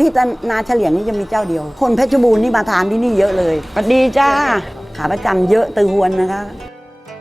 ที่ตนาเฉลียงนี่จะมีเจ้าเดียว คนเพชรบูรณ์นี่มาทานที่นี่เยอะเลยสวัสดีจ้าขาประจำเยอะตือหวนนะคะ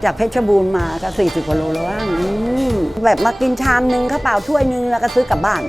จากเพชรบูรณ์มาก็สี่สิบกว่าโลแล้วว่าอืมแบบมากินชามนึงข้าวเปล่าถ้วยนึงแล้วก็ซื้อกลับบ้าน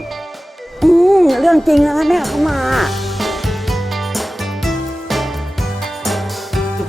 อืมเรื่องจริงนะคะเนี่ยเขามา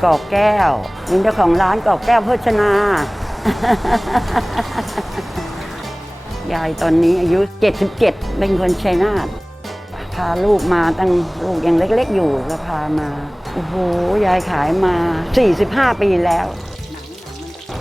กอบแก้วเป็นเจ้าของร้านกอบแก้วโภชนายายตอนนี้อายุ 77 เป็นคนชัยนาทพาลูกมาตั้งลูกยังเล็กๆอยู่ก็พามาโอ้โหยายขายมา 45 ปีแล้ว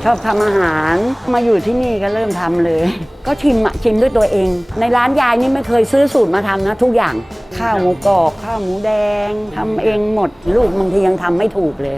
ชอบทำอาหารมาอยู่ที่นี่ก็เริ่มทำเลย ก็ชิมอะชิมด้วยตัวเอง ในร้านยายนี่ไม่เคยซื้อสูตรมาทำนะ ทุกอย่างข้าวหมูกรอบข้าวหมูแดงทำเองหมด ลูกบางทียังทำไม่ถูกเลย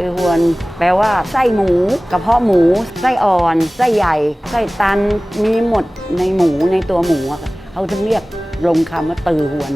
ตือหวน แปลว่าไส้หมู กระเพาะหมู ไส้อ่อน ไส้ใหญ่ ไส้ตัน มีหมดในหมูในตัวหมูอะเขาถึงเรียกลงคำว่าตือหวน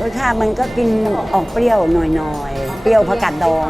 รสชาติมันก็กินออกเปรี้ยวหน่อยๆ เปรี้ยวผักกาดดอง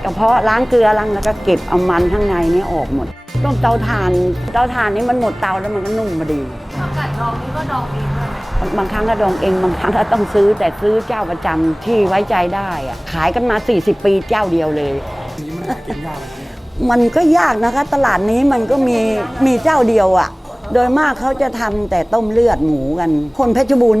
กระเพาะล้างเกลือล้างแล้วก็เก็บเอามันข้างในนี่ออกหมด ต้องเตาถ่าน เตาถ่านนี่มันหมดเตาแล้วมันก็นุ่มมาดีผักกาดดองนี่ก็ดองเองด้วยไหมบางครั้งก็ดองเองบางครั้งก็ต้องซื้อแต่ซื้อเจ้าประจำที่ไว้ใจได้อะขายกันมา 40 ปีเจ้าเดียวเลยนี้มันหากินยากนะครับเนี่ยมันก็ยากนะคะ ตลาดนี้มันก็มีมีเจ้าเดียวอะ่ะ โดยมากเขาจะทำแต่ต้มเลือดหมูกัน คนเพชรบูรณ์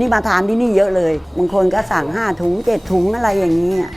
นี่มาทานที่นี่เยอะเลยบางคนก็สั่งห้าถุงเจ็ดถุงอะไรอย่างนี้อะ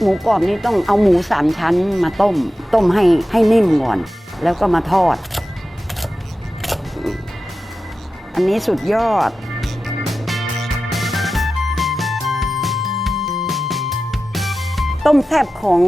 หมูกรอบนี่ต้องเอาหมูสามชั้นมาต้ม ต้มให้ให้นิ่มก่อน แล้วก็มาทอด อันนี้สุดยอด ต้มแซบของ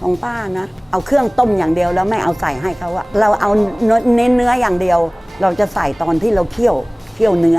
ของป้านะ เอาเครื่องต้มอย่างเดียวแล้วไม่เอาใส่ให้เขาอะเราเอาเน้นเนื้ออย่างเดียว เราจะใส่ตอนที่เราเคี่ยวเคี่ยวเนื้อ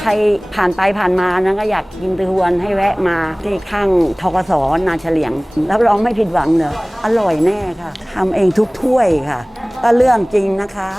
ใครผ่านไปผ่านมานะก็อยากกินตือหวนให้แวะมาที่ข้างทกศนาเฉลียงรับรองไม่ผิดหวังเนอะอร่อยแน่ค่ะทำเองทุกถ้วยค่ะ ก็เรื่องจริงนะคะ